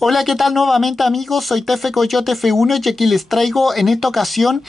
Hola, ¿qué tal nuevamente amigos? Soy Tefe Coyote F1 y aquí les traigo en esta ocasión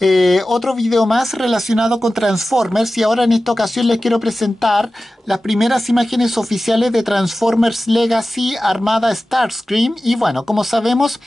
eh, otro video más relacionado con Transformers y ahora en esta ocasión les quiero presentar las primeras imágenes oficiales de Transformers Legacy Armada Starscream y bueno, como sabemos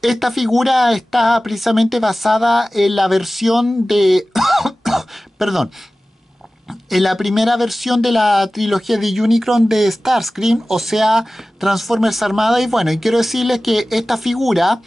esta figura está precisamente basada en la versión de... perdón, en la primera versión de la trilogía de Unicron de Starscream, o sea, Transformers Armada. Y bueno, y quiero decirles que esta figura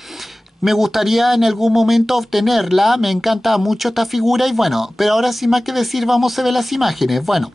me gustaría en algún momento obtenerla. Me encanta mucho esta figura y bueno, pero ahora sin más que decir, vamos a ver las imágenes. Bueno,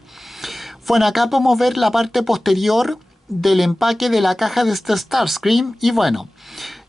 bueno, acá podemos ver la parte posterior del empaque de la caja de este Starscream y bueno,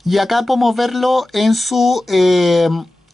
y acá podemos verlo en su... Eh,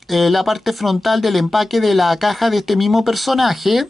eh, la parte frontal del empaque de la caja de este mismo personaje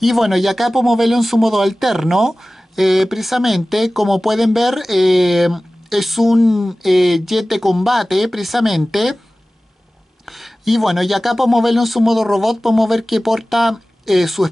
y bueno, y acá podemos verlo en su modo alterno. Eh, precisamente, como pueden ver, eh, es un eh, jet de combate, precisamente. Y bueno, y acá podemos verlo en su modo robot, podemos ver que porta su,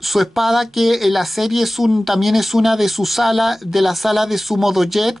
su, espada, que en la serie es un, también es una de sus alas, de las alas de su modo jet.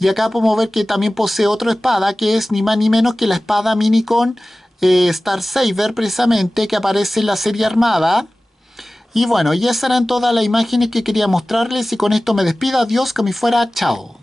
Y acá podemos ver que también posee otra espada, que es ni más ni menos que la espada Minicon eh, Star Saver precisamente que aparece en la serie armada. Y bueno, ya serán todas las imágenes que quería mostrarles y con esto me despido. Adiós, que me fuera. Chao.